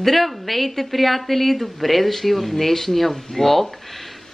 Здравейте, приятели! Добре дошли в днешния влог.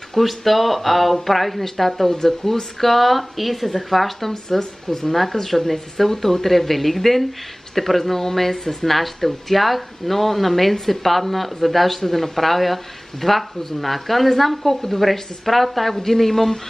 Току-що оправих нещата от закуска и се захващам с козунака, защото днес е събота, утре е Великден. Ще празнуваме с нашите от тях, но на мен се падна задачата да направя два козунака. Не знам колко добре ще се справя. Тая година имам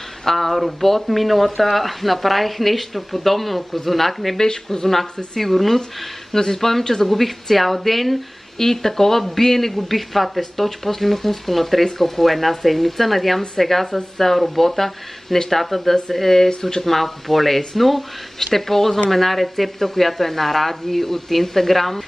робот. Миналата направих нещо подобно на козунак. Не беше козунак със сигурност, но си спомням, че загубих цял ден и такова биене го бих това тесто, че после имах мускулна треска около една седмица. Надявам се сега с робота нещата да се случат малко по-лесно. Ще ползвам една рецепта, която е на Ради от Инстаграм.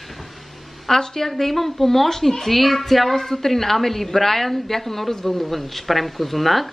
Аз щях да имам помощници. Цяла сутрин Амели и Брайан бяха много развълнувани, че правим козунак.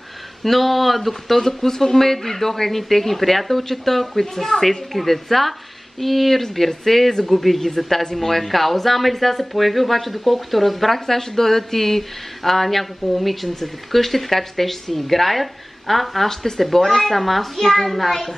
Но докато закусвахме, дойдоха едни техни приятелчета, които са сестки деца и разбира се, загубих ги за тази моя кауза. Ама сега се появи, обаче доколкото разбрах, сега ще дойдат и а, няколко момиченца вкъщи, така че те ще си играят. А аз ще се боря сама с козунака.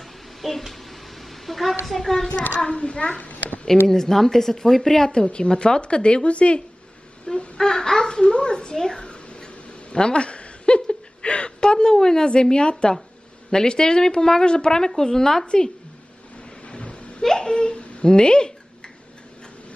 Как се казва Амза? Еми не знам, те са твои приятелки. Ма това откъде го взе? А, аз му взех. Ама, паднало е на земята. Нали щеш да ми помагаш да правим козунаци? Не?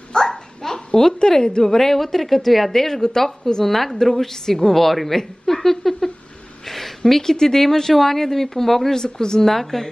Утре. Утре, добре, утре като ядеш готов козунак, друго ще си говориме. Мики, ти да имаш желание да ми помогнеш за козунака?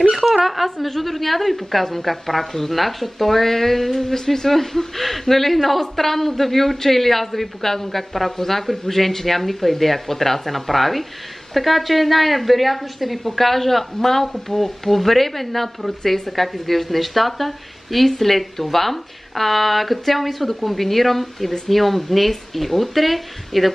Еми хора, аз между другото няма да ви показвам как правя козунак, защото то е в смисъл, нали, много странно да ви уча или аз да ви показвам как правя козунак, при положение, че нямам никаква идея какво трябва да се направи. Така че най-вероятно ще ви покажа малко по, по време на процеса как изглеждат нещата и след това. А, като цяло мисля да комбинирам и да снимам днес и утре и да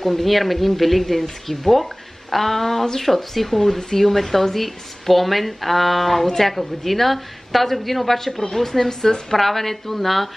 комбинирам един великденски влог, а, защото си хубаво да си имаме този спомен а, от всяка година. Тази година обаче пропуснем с правенето на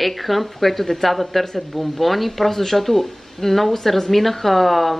Egg Hunt, в което децата търсят бомбони, просто защото много се разминаха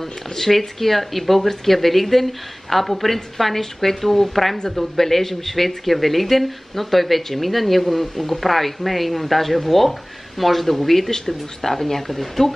шведския и българския Великден, а по принцип това е нещо, което правим за да отбележим шведския Великден, но той вече мина, ние го, го правихме, имам даже влог, може да го видите, ще го оставя някъде тук.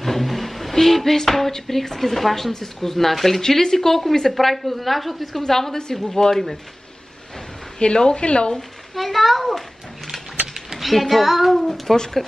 И без повече приказки започнам се с кознака. Личи ли си колко ми се прави кознак, защото искам само да си говориме. Hello, hello. Hello. И какво? Hello. Какво ще...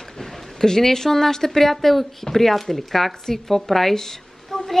Кажи нещо на нашите приятелки, приятели. Как си? Какво правиш? Добре.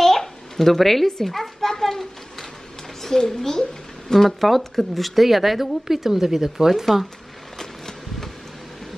Добре ли си? Аз папам седи. Ма това от като въобще, я дай да го опитам да видя. Какво е това?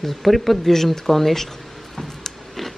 За първи път виждам такова нещо.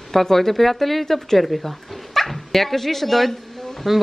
Това твоите приятели ли те почерпиха? Я кажи, ще дойде...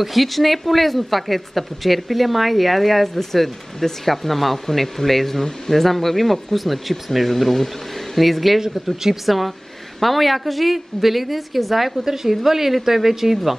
Хич не е полезно това, където сте почерпили, ама айде, я, я да, се, да си хапна малко не е полезно. Не знам, има вкус на чипс, между другото. Не изглежда като чипс, ама... Мамо, я кажи, Великденския заек утре ще идва ли или той вече идва?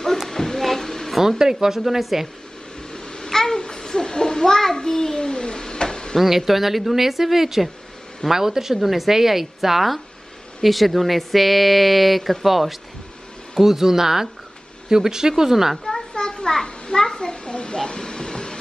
Утре. Утре, какво ще донесе? Ам шоколади. Е, той нали донесе вече? Май утре ще донесе яйца и ще донесе какво още? Козунак. Ти обичаш ли козунак? То са това. Това са тебе.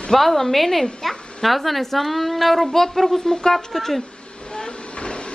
Това за мене. Да. Аз да не съм робот прахосмокачка, че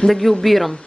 да ги обирам.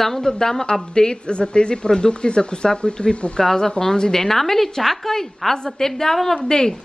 Само да дам апдейт за тези продукти за коса, които ви показах онзи ден. Амели, чакай! Аз за теб давам апдейт.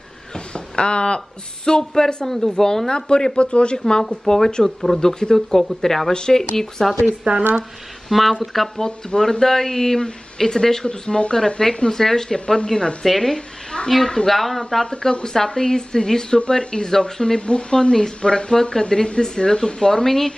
А, супер съм доволна. Първия път сложих малко повече от продуктите, отколко трябваше и косата й стана малко така по-твърда и, и седеше като смокър ефект, но следващия път ги нацелих и от тогава нататък косата й седи супер, изобщо не бухва, не изпръква, кадрите седят оформени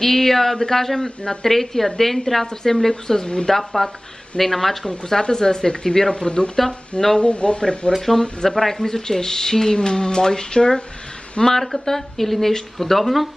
и а, да кажем на третия ден трябва съвсем леко с вода пак да й намачкам косата, за да се активира продукта. Много го препоръчвам. Забравих, мисля, че е She Moisture марката или нещо подобно.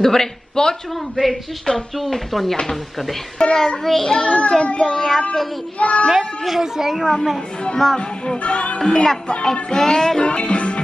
Добре, почвам вече, защото то няма на къде. Здравейте, приятели! Днес ще имаме малко на епен.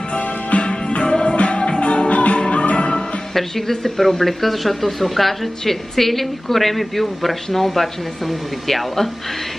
Реших да се преоблека, защото се окаже, че целият ми корем е бил в брашно, обаче не съм го видяла.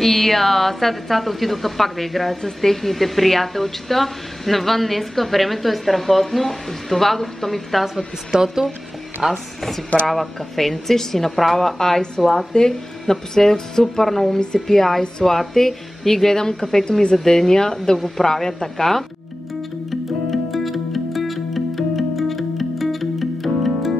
И а, сега децата отидоха пак да играят с техните приятелчета. Навън днеска времето е страхотно. С това, докато ми втасва тестото, аз си правя кафенце, ще си направя айс лате. Напоследък супер много ми се пие айс лате и гледам кафето ми за деня да го правя така.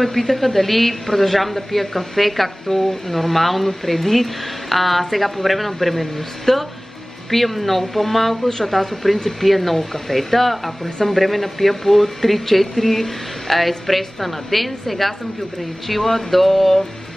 Ме питаха дали продължавам да пия кафе, както нормално преди. А, сега по време на бременността пия много по-малко, защото аз по принцип пия много кафета. Ако не съм бремена, пия по 3-4 еспреса на ден. Сега съм ги ограничила до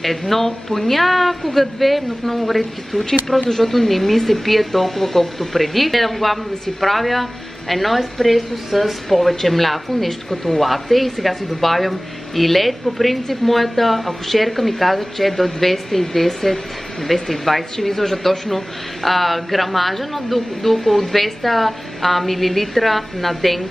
едно, понякога две, но в много редки случаи, просто защото не ми се пие толкова колкото преди. Гледам главно да си правя едно еспресо с повече мляко, нещо като лате и сега си добавям и лед. По принцип моята акушерка ми каза, че до 210 220 ще ви изложа точно а, грамажа, но до, до около 200 а, мл на ден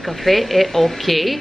кафе е окей, okay,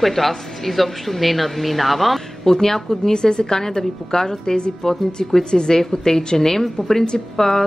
което аз изобщо не надминавам. От няколко дни се се каня да ви покажа тези потници, които си взех от H&M. По принцип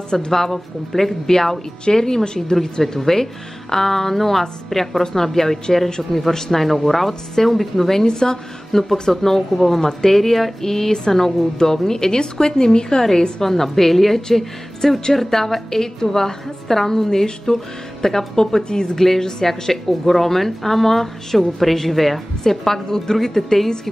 са два в комплект, бял и черни, имаше и други цветове. А, но аз спрях просто на бял и черен, защото ми вършат най-много работа. Все обикновени са, но пък са от много хубава материя и са много удобни. Единството, което не ми харесва на белия е, че се очертава ей това странно нещо. Така по пъти изглежда, сякаш е огромен, ама ще го преживея. Все пак от другите тениски,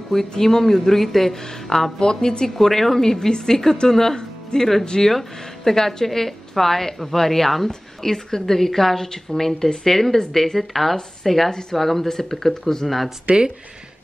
които имам и от другите а, потници, корема ми виси като на тираджия. Така че е, това е вариант. Исках да ви кажа, че в момента е 7 без 10. Аз сега си слагам да се пекат козунаците.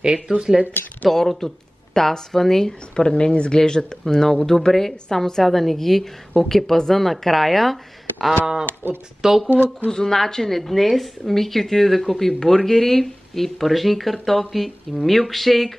Ето след второто тасване, според мен изглеждат много добре. Само сега да не ги окепаза накрая. А, от толкова козуначен е днес, Мики отиде да купи бургери и пържени картофи и милкшейк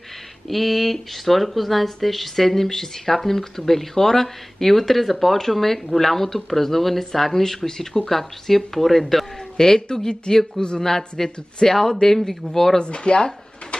и ще сложа кознаците, ще седнем, ще си хапнем като бели хора и утре започваме голямото празнуване с агнешко и всичко както си е по реда. Ето ги тия козунаци, дето цял ден ви говоря за тях.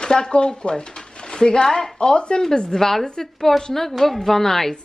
Та колко е? Сега е 8 без 20, почнах в 12.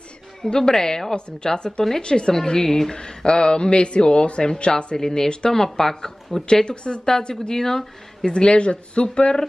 Добре, 8 часа, то не че съм ги а, месила 8 часа или нещо, ама пак отчетох се за тази година, изглеждат супер,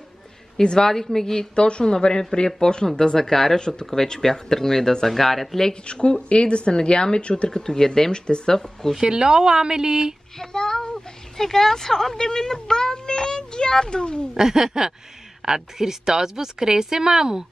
Извадихме ги точно на време преди да почнат да загарят, защото тук вече бяха тръгнали да загарят лекичко и да се надяваме, че утре като ги ядем ще са вкусни. Hello, Амели! Hello! Сега само да ми набавяме дядо! а Христос възкресе, мамо!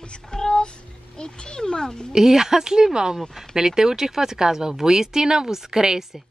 Христос! И ти, мамо! И аз ли, мамо? Нали те учих какво се казва? Воистина възкресе!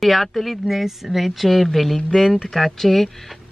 Приятели, днес вече е Велик ден, така че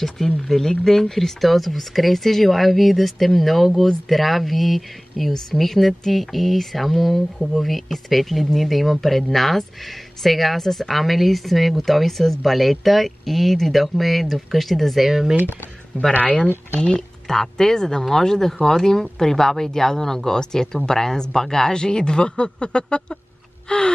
Честит Велик ден! Христос Воскресе! Желая ви да сте много здрави и усмихнати и само хубави и светли дни да има пред нас. Сега с Амели сме готови с балета и дойдохме до вкъщи да вземеме Брайан и тате, за да може да ходим при баба и дядо на гости. Ето Брайан с багажа идва.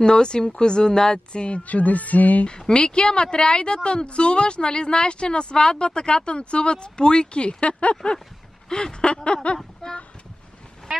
Носим козунаци и чудеси. Мики, ама трябва и да танцуваш, нали знаеш, че на сватба така танцуват спуйки.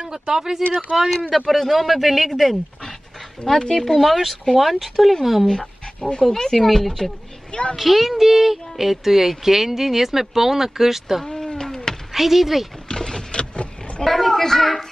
Ен, готов ли си да ходим да празнуваме Велик ден? А ти помагаш с коланчето ли, мамо? О, колко си миличък. Кенди! Ето я и Кенди, ние сме пълна къща. Хайде, идвай! Сега ми кажете,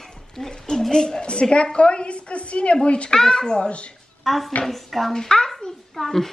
сега кой иска синя боичка да сложи? Аз не искам. Аз искам.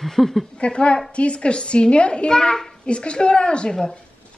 Каква? Ти искаш синя или да. искаш ли оранжева?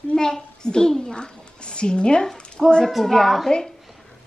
Не, синя. Синя? Кое Заповядай.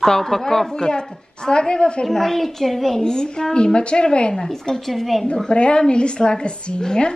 Това е опаковка. Слагай в една. Има ли червена? Искам... Има червена. Искам червена. Добре, Амили слага синя.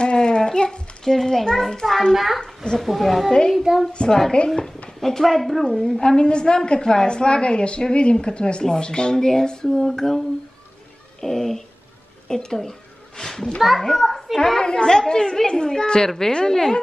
Е... Червена искам. Заповядай. Слагай. Е, това е брун. Ами не знам каква е. Слагай я, ще я видим като я сложиш. Искам да я слагам. Е, е той. Бабо, сега червено. Червена ли?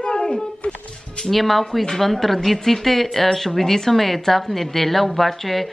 Ние малко извън традициите ще видисваме яйца в неделя, обаче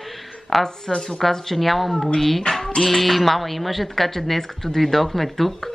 аз се оказа, че нямам бои и мама имаше, така че днес като дойдохме тук,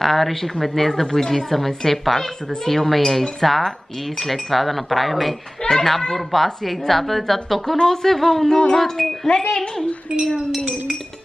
решихме днес да бойдисаме все пак, за да си имаме яйца и след това да направим една борба с яйцата. Децата толкова много се вълнуват. Не, не, ми.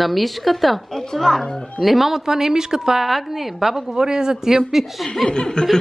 На мишката? Е това. Не, мамо, това не е мишка, това е агне. Баба говори за тия мишки.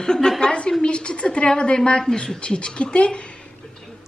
На тази мишчица трябва да й махнеш очичките.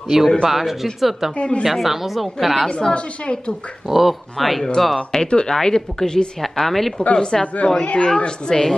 И опашчицата. Не Тя само за украса. сложиш ей тук. Ох, майко. Ето, айде, покажи сега. Амели, покажи сега твоето яйчце.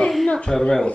Червено.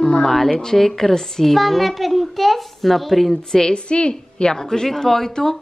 Малече е красиво. Това на принцес. На принцеси. Я покажи твоето.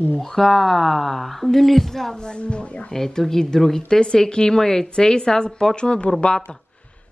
Уха! Динозавър моя. Ето ги другите. Всеки има яйце и сега започваме борбата.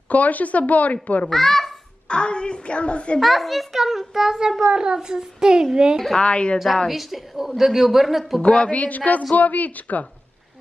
Кой ще се бори първо? Аз искам да се боря. Аз искам да се боря с тебе. Айде, давай. вижте, да ги обърнат по Главичка с главичка.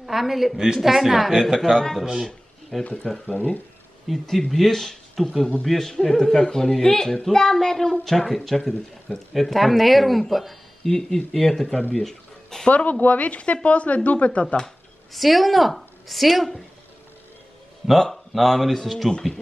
Ами, Вижте дай сега, е така дръж. Хвани. Е така хвани. И ти биеш, тук го биеш, е така хвани яйцето. Там е рум. Чакай, чакай да ти покажа. Е Там не е хвани. румпа. И, и, и е така биеш тук. Първо главичките, после дупетата. Силно! Сил! На Амели се щупи.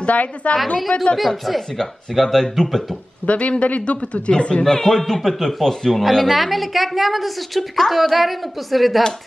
Дайте сега Амели, дупетата. дуби- Чак, сега. Сега дай дупето. Да видим дали дупето ти е Дупе, силно. на кой дупето е по-силно? Ами на. Амели как няма да се щупи, като е ударено по средата?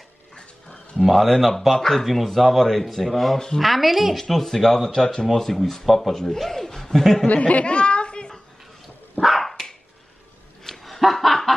Мале, на бата е динозавър яйце. Амели, Нищо, сега означава, че може да си го изпапаш вече.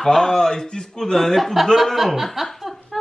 Това е истинско да не е поддървено.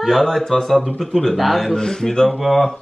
Я дай, това сега дупето ли е? Да, Да, не, не си ми дал глава.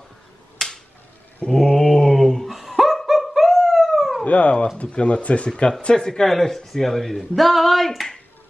Я аз тук на ЦСК. ЦСК е Левски сега да видим. Давай!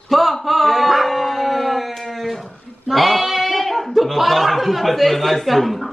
Ха-ха! е най-силно.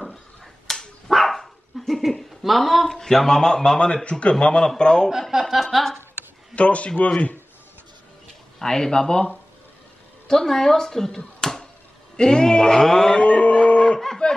Мамо, Тя мама, мама не чука, мама направо троши глави. Айде, бабо. То най-острото. Бе,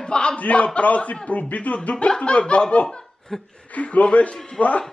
бабо. Ти направо си пробито от дупето, бе, бабо. Какво беше това?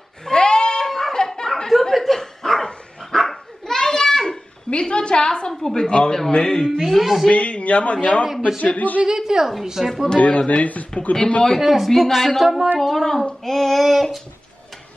Мисля, че аз съм победител. Абе, не, и ти загуби, няма, Не, не, няма Миша е печелиш. победител. Миша е Е, победител. на нея си спука Е, дупето. моето Е, би спук се, то най-много моето. хора. Е,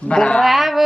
Браво!